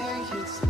Take it slow.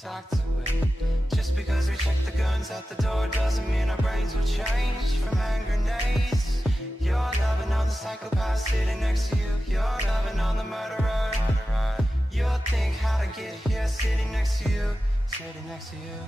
Talked away. Just because we check the guns at the door doesn't mean our brains will change from hand grenades. You're loving on the psychopath sitting next to you. You're loving on the murderer. You'll think how to get here sitting next to you. Sitting next to you.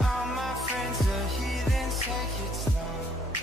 All my friends are heathens, take it slow.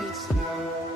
it's.